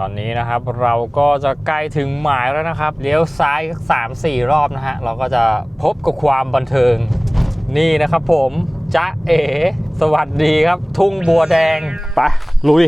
ตอนนี้นะครับเราก็จะใกล้ถึงหมายแล้วนะครับ เลี้ยวซ้ายสักสามสี่รอบนะฮะ เราก็จะพบกับความบันเทิง นี่นะครับผมจ๊ะเอ๋สวัสดีครับ ทุ่งบัวแดง ไป ลุย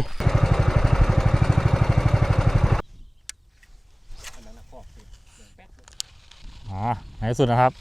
อ่าในที่สุดนะครับ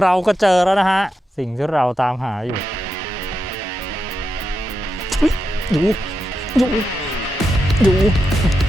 เราก็เจอแล้วนะฮะ สิ่งที่เราตามหาอยู่อุ๊ย อยู่อยู่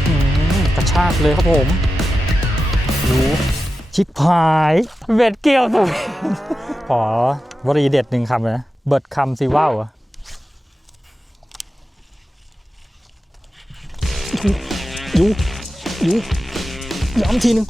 อยู่อื้อหือกระชากเลยครับผมอยู่ชิบหายเบ็ดเกี่ยวสุดขอวรีเด็ดหนึ่งคำเลยนะ เบิดคำสิว่าวเหรออยู่อยู่ย้ำทีหนึง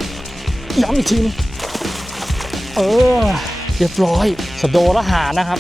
ย้ำอีกทีหนึงเออเรียบร้อยสโดละหานะครับ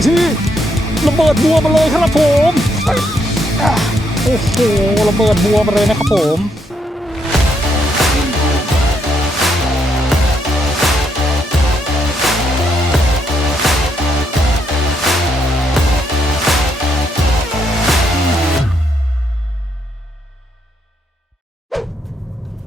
อีกทีระเบิดบัวมาเลยครับผมโอ้โหระเบิดบัวมาเลยนะครับผม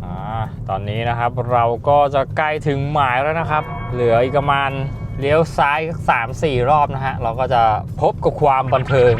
อ่าตอนนี้นะครับเราก็จะใกล้ถึงหมายแล้วนะครับ เหลืออีกประมาณ เลี้ยวซ้ายสักสามสี่รอบนะฮะ เราก็จะพบกับความบันเทิง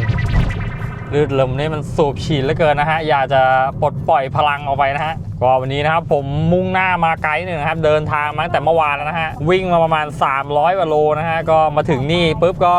ลืดลมนี่มันสูบฉีดเหลือเกินนะฮะ อยากจะปลดปล่อยพลังออกไปนะฮะ ก็วันนี้นะครับผมมุ่งหน้ามาไกลหนึ่งนะครับ เดินทางมาตั้งแต่เมื่อวานแล้วนะฮะ วิ่งมาประมาณ 300กว่าโลนะฮะ ก็มาถึงนี่ปุ๊บก็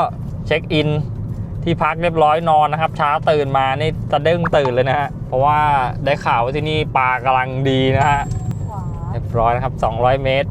เช็คอินที่พักเรียบร้อยนอนนะครับเช้าตื่นมานี่จะเด้งตื่นเลยนะฮะ เพราะว่าได้ข่าวว่าที่นี่ปลากำลังดีนะฮะเรียบร้อยนะครับ 200 เมตร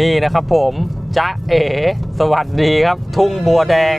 นี่นะครับผม จ๊ะเอ๋สวัสดีครับ ทุ่งบัวแดง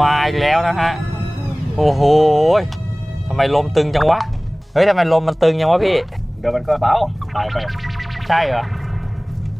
มาอีกแล้วนะฮะ โอ้โหทำไมลมตึงจังวะ เฮ้ยทำไมลมมันตึงจังวะพี่ เดี๋ยวมันก็เบาหายไป ใช่เหรอ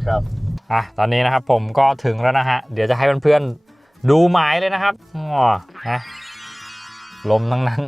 ครับ อะ ตอนนี้นะครับผมก็ถึงแล้วนะฮะ เดี๋ยวจะให้เพื่อนๆดูหมายเลยนะครับอ๋อนะลมทั้งนั้น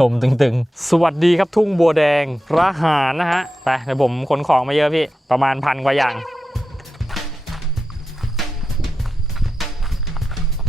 ลมตึงๆ สวัสดีครับทุ่งบัวแดงระหารนะฮะ ไปเดี๋ยวผมขนของมาเยอะพี่ ประมาณพันกว่าอย่าง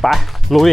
ไป ลุย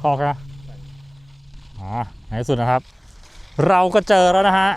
พอครับอ่าในสุดนะครับ เราก็เจอแล้วนะฮะ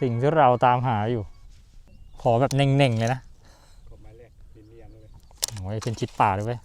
สิ่งที่เราตามหาอยู่ ขอแบบเน่งๆเลยนะ หมายเรียนๆเลยโอ้ยเป็นชิดป่าด้วยเว้ย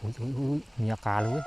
อุ้ยอุ้ยอุ้ยมีอาการเลยเว้ย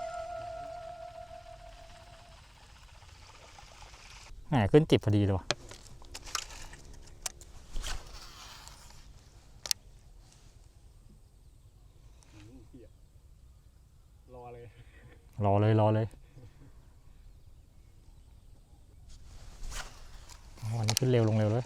แหมขึ้นติดพอดีเลยว่ะ รอเลย รอเลยรอเลยอ๋อวันนี้ ขึ้นเร็วลงเร็วเลย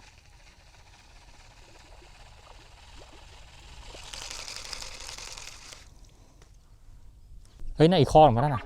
เฮ้ยนั่นอีกข้อหนึ่งมันนั่นน่ะ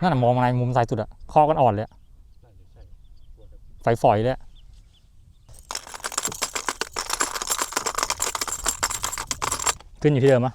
นั่นน่ะมองอะไรมุมซ้ายสุดอะข้อกันอ่อนเลยอะน่าจะใช่ปวดแบบไฟฝอยเลยอะขึ้นอยู่ที่เดิมอะ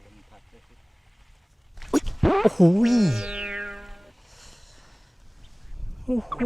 บนผักเลยโอ้โหย โอ้โห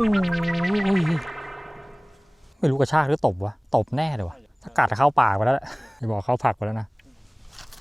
ไม่รู้กระชากหรือตบวะ ตบแน่เลยวะถ้ากัดเข้าปากไปแล้วแหละไม่บอกเข้าผักไปแล้วนะ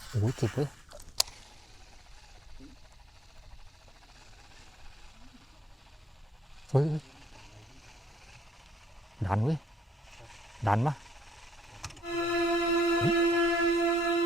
โอ้ยจิบเว้ยเฮ้ยดันเว้ย ดันปะ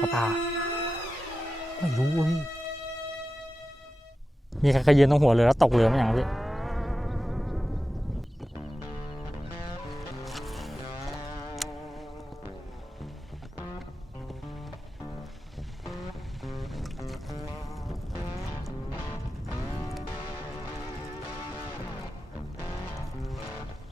ปลาปลาไม่รู้เว้ยมีใครเคยยืนตรงหัวเรือแล้วตกเรือไหมอย่างพี่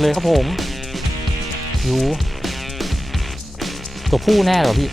เลยครับผมอยู่ตัวผู้แน่เหรอพี่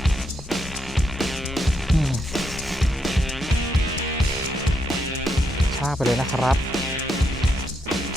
ชาไปเลยนะครับ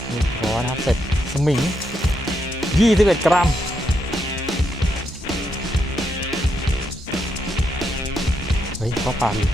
เรียบร้อนะครับ เสร็จสมิง 21 กรัม เฮ้ยเขาปากอยู่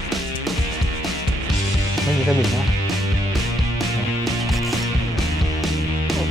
ไม่มีกระบิ่งนะ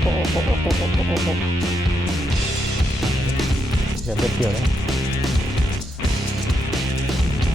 เดี๋ยวเบ็ดเกี่ยวเลย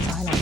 ซ้ายหน่อย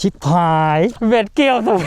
ชิบหายเบ็ดเกี่ยวถูก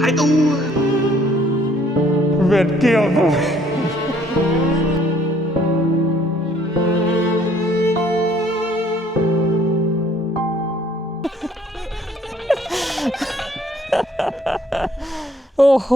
หายตัวเบ็ดเกี่ยวถูก โอ้โห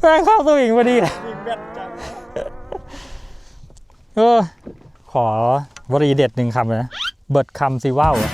แม่งเข้าสวิงพอดีเลยยิงแบตจังเออขอวรีเด็ดหนึ่งคำเลยนะ เบิดคำสิว่าวอะ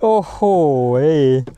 โอ้โหย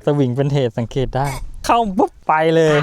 สวิงเป็นเหตุสังเกตได้ เข้าปุ๊บไปเลย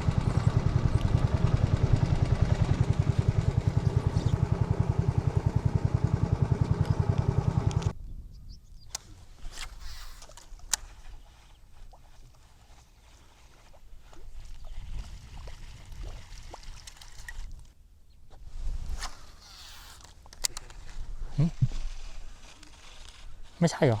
ไม่ใช่เหรอ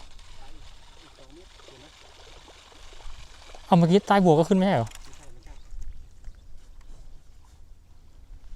เอาเมื่อกี้ใต้บัวก็ขึ้นไม่ใช่เหรอ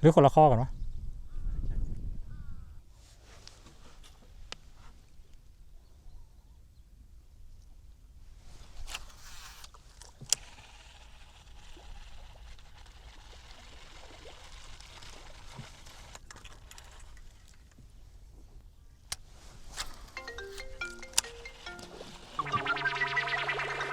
หรือคนละข้อกันวะ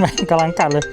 แม่กำลังกัดเลย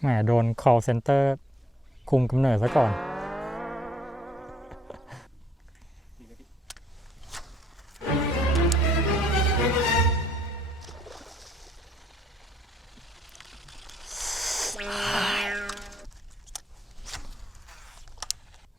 แหมโดน call center คุมกำเนิดซะก่อน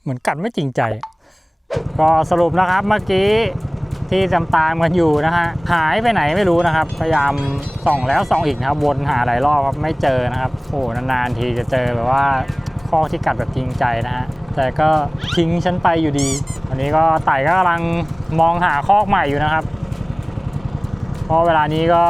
เหมือนกัดไม่จริงใจ ก็สรุปนะครับเมื่อกี้ ที่ตามตามกันอยู่นะฮะหายไปไหนไม่รู้นะครับ พยายามส่องแล้วส่องอีกนะครับวนหาหลายรอบครับไม่เจอนะครับโอ้นานๆทีจะเจอแบบว่าข้อที่กัดแบบจริงใจนะฮะแต่ก็ทิ้งฉันไปอยู่ดีวันนี้ก็ไต่ก็กำลังมองหาคอกใหม่อยู่นะครับ เพราะเวลานี้ก็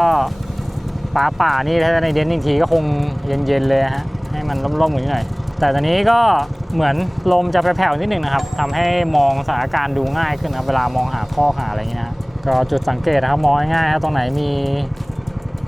ป่าป่านี่ถ้าในเดนอีกทีก็คงเย็นๆเลยฮะให้มันร่มๆกว่หน่อยแต่ตอนนี้ก็ เหมือนลมจะไปแผ่วนิดหนึ่งนะครับทำให้มองสถานการณ์ดูง่ายขึ้นนะเวลามองหาข้อหาอะไรอย่างเงี้ยนะก็จุดสังเกตนะครับมองง่ายๆตรงไหนมี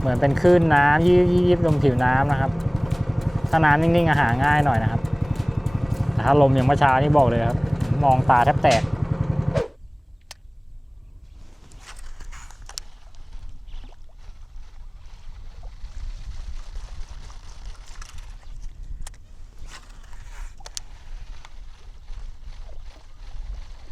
เหมือนเป็นคลื่นน้ำยิบยิบลมผิวน้ำนะครับถ้าน้ำนิ่งๆอะหาง่ายหน่อยนะครับแต่ถ้าลมอย่างเมื่อเช้านี่บอกเลยครับมองตาแทบแตก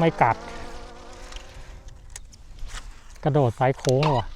ไม่กัด กระโดดซ้ายโค้งเลยว่ะ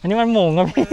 อันนี้มันหมงครับพี่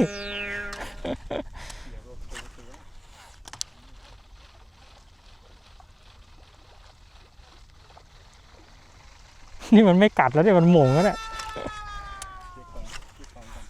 นี่มันไม่กัดแล้วเนี่ยมันหมงแล้วเนี่ยเช็คก่อนเช็คก่อนก่อน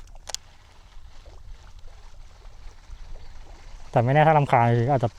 แต่ไม่แน่ถ้าลำคาญอาจจะ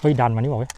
เฮ้ยดันมานี่บอกเว้ย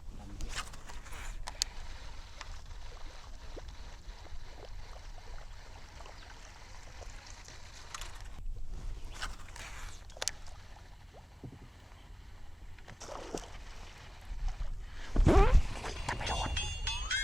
กัดไม่โดน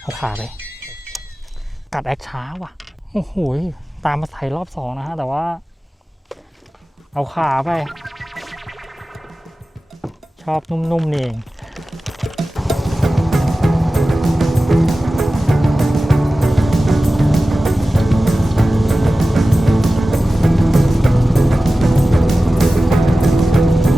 เอาขาไป กัดแอคช้าว่ะ โอ้โห ตามมาใส่รอบสองนะฮะ แต่ว่า เอาขาไป ชอบนุ่มๆนี่เอง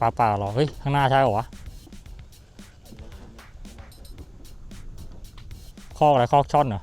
ปลาเปล่าหรอ เฮ้ย ข้างหน้าใช่หรอวะคอกอะไรคอกช่อนเหรอ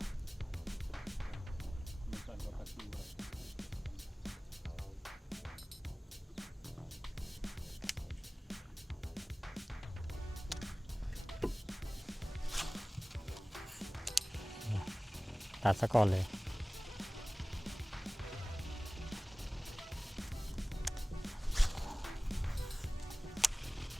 ตัดซะก่อนเลย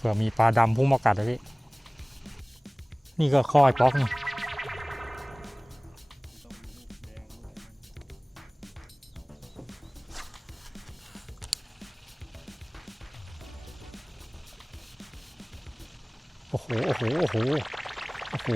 เผื่อมีปลาดำพุ่งมากัดเลยพี่นี่ก็คอยป๊อกนี่โอ้โห โอ้โห โอ้โห โอ้โห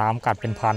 ตามกัดเป็นพัน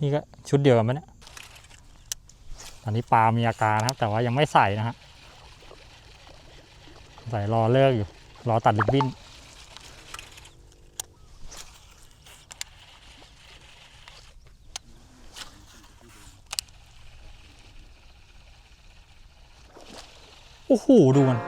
นี่ก็ชุดเดียวกันไหมเนี่ย ตอนนี้ปลามีอาการนะครับ แต่ว่ายังไม่ใส่นะฮะ ใส่รอเลิกอยู่ รอตัดลิบบิ้นโอ้โหดูมัน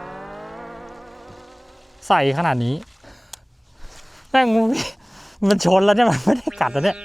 ใส่ขนาดนี้แม่งมันมันชนแล้วเนี่ย มันไม่ได้กัดแล้วเนี่ย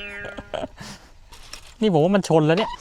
นี่ผมว่ามันชนแล้วเนี่ย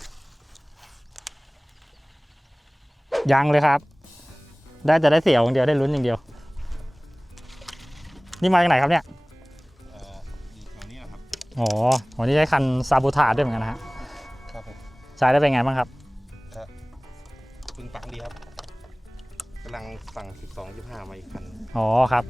ยังเลยครับ ได้แต่ได้เสียวอย่างเดียวได้ลุ้นอย่างเดียว นี่มาจากไหนครับเนี่ยเอ่ออยู่แถวนี้นะครับ อ๋อวันนี้ใช้คันซาบูทาด้วยเหมือนกันนะฮะครับผมใช้ได้เป็นไงบ้างครับ ปึงปังดีครับกำลังสั่ง 12 25มาอีกคันอ๋อครับ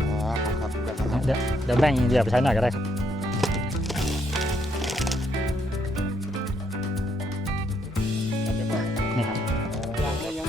อ๋อครับครับแบบนั้นครับ เดี๋ยวเดี๋ยวแบ่งเดี๋ยวไปใช้หน่อยก็ได้ครับ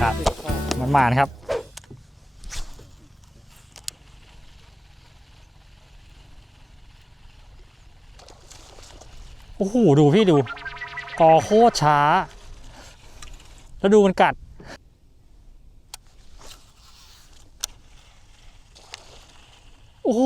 ครับมันมานะครับโอ้โหดูพี่ดูกอโคตรช้า แล้วดูมันกัดโอ้โห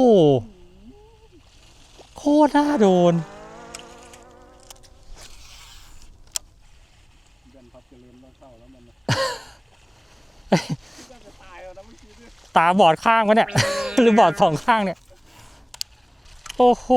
โคตรน่าโดน ยันพับเจริญต้องเข้าแล้วมันนะจะ ตาบอดข้างวะเนี่ย หรือบอดสองข้างเนี่ย โอ้โห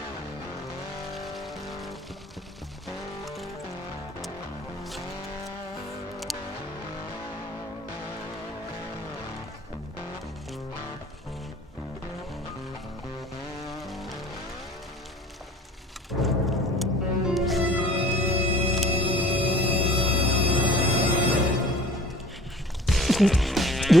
ดู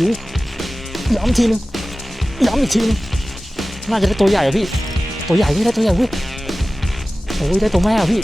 ดูย้ำทีนึงย้ำอีกทีนึงน่าจะได้ตัวใหญ่อะพี่ ตัวใหญ่พี่ได้ตัวใหญ่เว้ยโอ้ยได้ตัวแม่อะพี่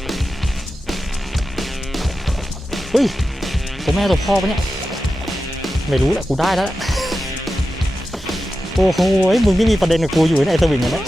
เฮ้ยตัวแม่ตัวพ่อปะเนี่ยไม่รู้แหละกูได้แล้วโอ้โหมึงนี่มีประเด็นกับกูอยู่ในไอ้สวิงเนี่ยนะ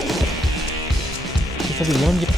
ไอ้สวิงนี่มันหยิบ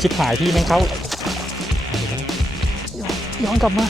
ชิบหายพี่แม่งเขาย้อนย้อนกลับมา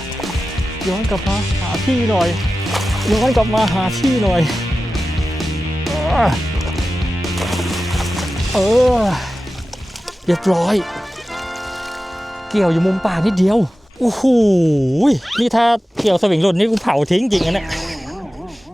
ย้อนกลับมา หาพี่หน่อยย้อนกลับมาหาพี่หน่อย เออ เรียบร้อย เกี่ยวอยู่มุมป่านิดเดียวโอ้โหนี่ถ้าเกี่ยวสวิงหล่นนี่กูเผาทิ้งจริงนะเนี่ย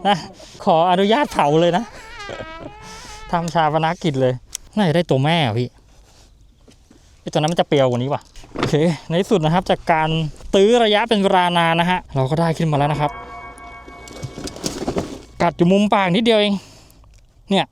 นะขออนุญาตเผาเลยนะทำชาปนกิจเลย น่าจะได้ตัวแม่อะพี่ไอตัวนั้นมันจะเปรียวกว่านี้ว่ะ โอเค ในสุดนะครับจากการตื้อระยะเป็นเวลานานนะฮะ เราก็ได้ขึ้นมาแล้วนะครับ กัดอยู่มุมปากนิดเดียวเอง เนี่ย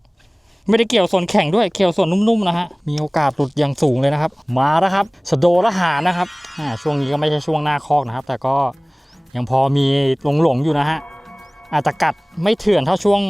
ไม่ได้เกี่ยวส่วนแข็งด้วย เกี่ยวส่วนนุ่มๆนะฮะ มีโอกาสหลุดอย่างสูงเลยนะครับ มาแล้วครับสโดละหานะครับ อ่า ช่วงนี้ก็ไม่ใช่ช่วงหน้าคอกนะครับ แต่ก็ยังพอมีหลงๆอยู่นะฮะ อาจจะกัดไม่เถื่อนเท่าช่วง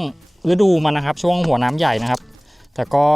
ฤดูมันนะครับ ช่วงหัวน้ำใหญ่นะครับ แต่ก็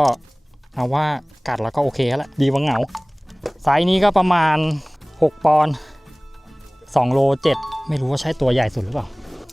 เอาว่ากัดแล้วก็โอเคแล้วดีกว่าเหงา ไซส์นี้ก็ประมาณ 6 ปอนด์2โล7ไม่รู้ว่าใช่ตัวใหญ่สุดหรือเปล่า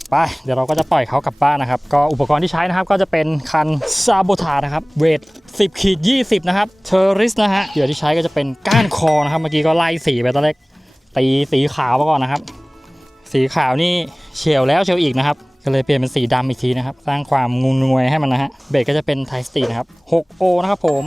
ไป เดี๋ยวเราก็จะปล่อยเขากลับบ้านนะครับ ก็อุปกรณ์ที่ใช้นะครับ ก็จะเป็นคันซาโบทานะครับ เวท 10ขีด20 นะครับ เทอริสนะฮะ เหยื่อที่ใช้ก็จะเป็นก้านคอนะครับ เมื่อกี้ก็ไล่สีไปตอนแรกตีสีขาวมาก่อนนะครับ สีขาวนี่เฉียวแล้วเฉียวอีกนะครับก็เลยเปลี่ยนเป็นสีดำอีกทีนะครับ สร้างความงุนงวยให้มันนะฮะ เบรกก็จะเป็นไทสตีนะครับ 6O นะครับผม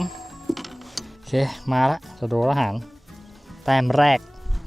เคมาละจะดูอาหารแต้มแรก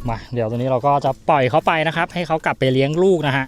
มาเดี๋ยวตัวนี้เราก็จะปล่อยเขาไปนะครับ ให้เขากลับไปเลี้ยงลูกนะฮะ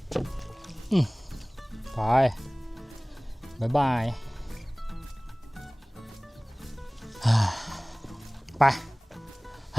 ไปบายบายไป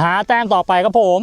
หาแต้มต่อไปครับผม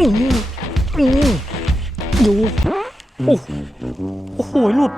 อืมอืมดูโอ้โหโอ้โหหลุด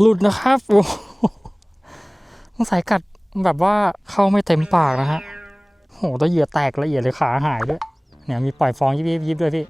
หลุดนะครับโอ้โหสงสายกัดแบบว่าเข้าไม่เต็มปากนะฮะโหตัวเหยื่อแตกละเอียดเลยขาหายด้วย เนี่ยมีปล่อยฟองยิบยิบยิบด้วยพี่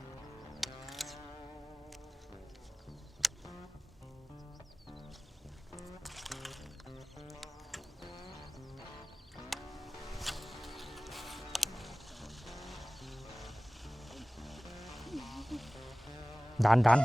ดันดัน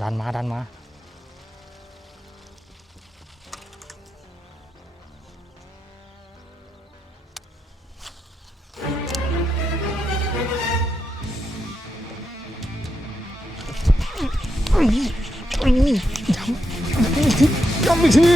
ดันมาดันมาย้ำอีกที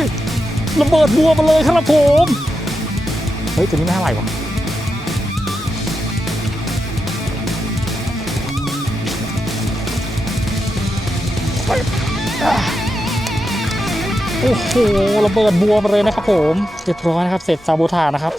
ระเบิดบัวมาเลยครับผม เฮ้ยตัวนี้ไม่เท่าไหร่วะ โอ้โหระเบิดบัวมาเลยนะครับผมเรียบร้อยนะครับเสร็จซาบูทานะครับ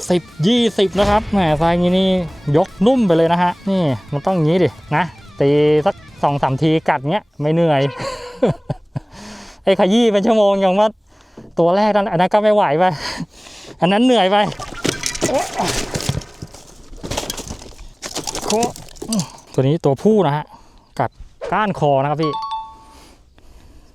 10 20 นะครับแหมทรายงี้นี่ยกนุ่มไปเลยนะฮะนี่มันต้องอย่างนี้ดินะตีสักสองสามทีกัดเงี้ยไม่เหนื่อยไอ้ขยี้เป็นชั่วโมงอย่างว่าตัวแรกนั้นอันนั้นก็ไม่ไหวไปอันนั้นเหนื่อยไปตัวนี้ตัวผู้นะฮะกัดก้านคอนะครับพี่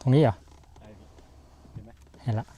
ตรงนี้เหรอ เห็นละ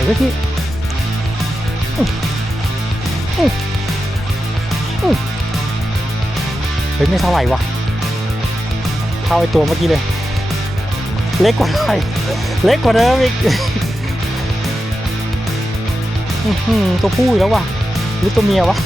ใหญ่เลยพี่เฮ้ยไม่เท่าไหร่วะเท่าไอตัวเมื่อกี้เลย เล็กกว่าหน่อยเล็กกว่าเดิมอีกอื้อหือตัวผู้แล้ววะหรือตัวเมียวะ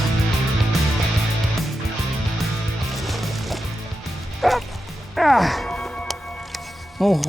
โอ้โห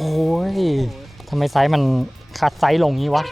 ทำไมไซส์มันคัดไซส์ลงงี้วะ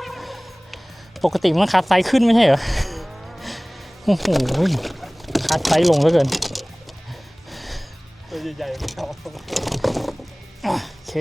ปกติมันคัดไซส์ขึ้นไม่ใช่เหรอ โอ้โหคัดไซส์ลงเหลือเกิน ตัวใหญ่ๆไม่ชอบโอเค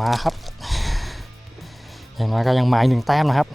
มาครับอย่างน้อยก็ยังหมายหนึ่งแต้มนะครับ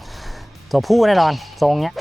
ตัวผู้แน่นอนทรงเนี้ย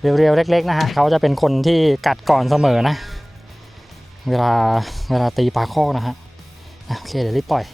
เรียวๆ เล็ก ๆ นะฮะเขาจะเป็นคนที่กัดก่อนเสมอนะ เวลาเวลาตีปลาคอกนะฮะโอเคเดี๋ยวรีบปล่อย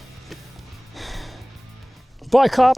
ปล่อยครับ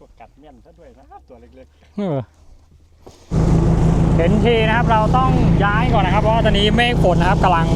กดกัด เมียนซะด้ วยนะครับตัวเล็กเออเห็นทีนะครับเราต้องย้ายก่อนนะครับ เพราะว่าตอนนี้เมฆฝนนะครับกำลัง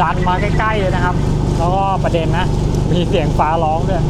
ดันมาใกล้ๆเลยนะครับ แล้วก็ประเด็นนะ มีเสียงฟ้าร้องด้วย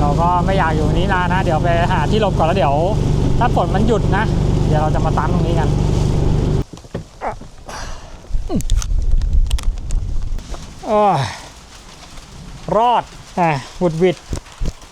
เราก็ไม่อยากอยู่นี้นานนะ เดี๋ยวไปหาที่หลบก่อนแล้วเดี๋ยว ถ้าฝนมันหยุดนะ เดี๋ยวเราจะมาตั้งตรงนี้กัน โอ้ยรอดอะบุดวิด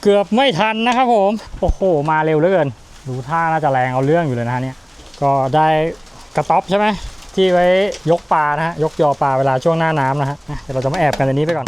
เกือบไม่ทันนะครับผม โอ้โห มาเร็วเหลือเกิน ดูท่าน่าจะแรงเอาเรื่องอยู่เลยนะฮะเนี่ย ก็ได้กระต๊อบใช่ไหมที่ไว้ยกปลานะฮะ ยกยอปลาเวลาช่วงหน้าน้ำนะฮะอะเดี๋ยวเราจะมาแอบกันในนี้ไปก่อน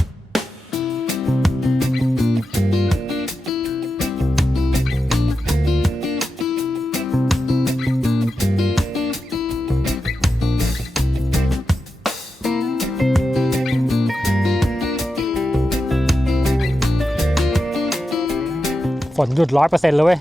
หยุดร้อยเปอร์เซ็นต์เลยเว้ย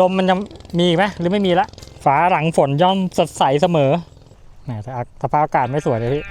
ลมมันจะมีไหมหรือไม่มีละฟ้าหลังฝนย่อมสดใสเสมอแหมแต่สภาพอากาศไม่สวยเลยพี่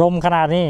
ลมขนาดนี้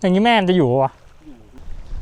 อย่างนี้แม่มจะอยู่วะ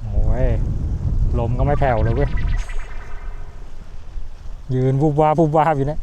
โอ้ย ลมก็ไม่แผ่วเลยเว้ย ยืนวูบวาบวูบวาบอยู่เนี่ย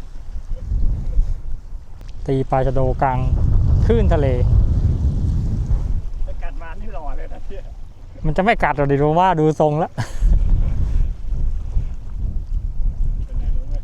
ตีปลาชะโดกลางคลื่นทะเลถ้ากัดมานี่หล่อเลยนะเนี่ยมันจะไม่กัดหรอกดิรู้ว่าดูทรงแล้ว เป็นไงรู้ไหม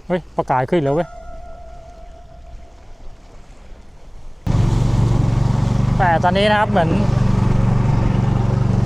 เฮ้ยประกายขึ้นแล้วเว้ยแต่ตอนนี้นะครับเหมือน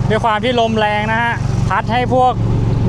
ด้วยความที่ลมแรงนะฮะพัดให้พวก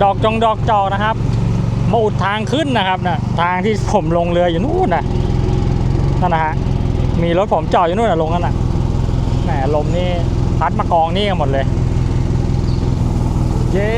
ดอกจงดอกจอกนะครับมาอุดทางขึ้นนะครับนะทางที่ผมลงเรืออยู่นู่นนะนั่นนะฮะมีรถผมจอดอยู่นู่นนะลงนั่นน่ะแหมลมนี่พัดมากองนี่กันหมดเลย เย้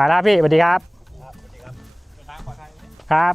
ไปแล้วพี่สวัสดีครับ ครับ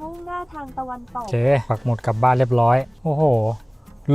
มุ่งหน้าทางตะวันตโอกเคปักหมุดกลับบ้านเรียบร้อย โอ้โห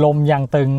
ลมยังตึง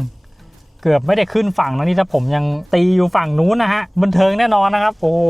เกือบไม่ได้ขึ้นฝั่งนะนี่ถ้าผมยังตีอยู่ฝั่งนู้นนะฮะ บันเทิงแน่นอนนะครับ โอ้โห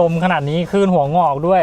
ลมขนาดนี้คลื่นหัวงอกด้วย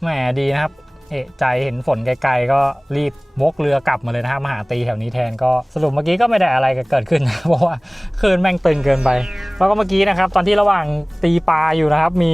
แหมดีนะครับ เอะใจเห็นฝนไกลๆ ก็รีบวกเรือกลับมาเลยนะครับมาหาตีแถวนี้แทนก็สรุปเมื่อกี้ก็ไม่ได้อะไรเกิดขึ้นนะเพราะว่าคลื่นแม่งตึงเกินไป แล้วก็เมื่อกี้นะครับ ตอนที่ระหว่างตีปลาอยู่นะครับ มี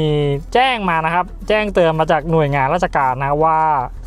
แจ้งมานะครับ แจ้งเตือนมาจากหน่วยงานราชการนะว่า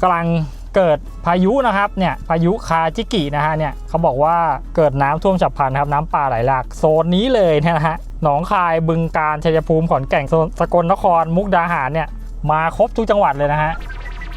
กำลังเกิดพายุนะครับเนี่ยพายุคาจิกินะฮะเนี่ยเขาบอกว่าเกิดน้ำท่วมฉับพลันครับน้ำป่าไหลหลากโซนนี้เลยเนยนะฮะหนองคายบึงการชัยภูมิขอนแก่นโซนสกลนครมุกดาหารเนี่ยมาครบทุกจังหวัดเลยนะฮะ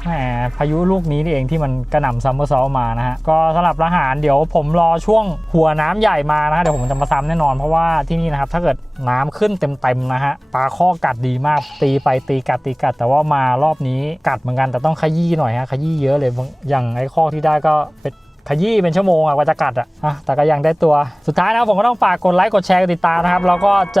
แหมพายุลูกนี้นี่เองที่มันกระหน่ำซัมเมอร์ซอลมานะฮะ ก็สำหรับอาหารเดี๋ยวผมรอช่วงหัวน้ำใหญ่มานะฮะ เดี๋ยวผมจะมาซ้ำแน่นอนเพราะว่าที่นี่นะครับ ถ้าเกิดน้ำขึ้นเต็มๆนะฮะปลาข้อกัดดีมาก ตีไปตีกัดตีกัด แต่ว่ามารอบนี้กัดเหมือนกันแต่ต้องขยี้หน่อยฮะขยี้เยอะเลยอย่างไอ้ข้อที่ได้ก็เป็นขยี้เป็นชั่วโมงอะกว่าจะกัดอะอะแต่ก็ยังได้ตัว สุดท้ายนะผมก็ต้องฝากกดไลค์กดแชร์กดติดตามนะครับ แล้วก็เจ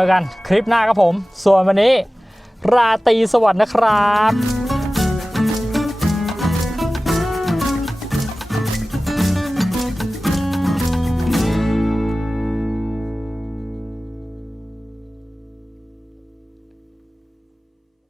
อกันคลิปหน้าครับผม ส่วนวันนี้ ราตรีสวัสดิ์นะครับ